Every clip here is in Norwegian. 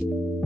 you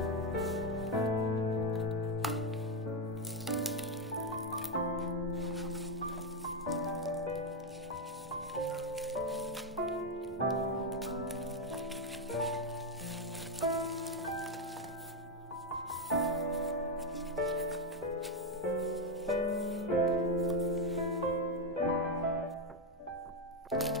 thank mm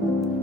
-hmm. you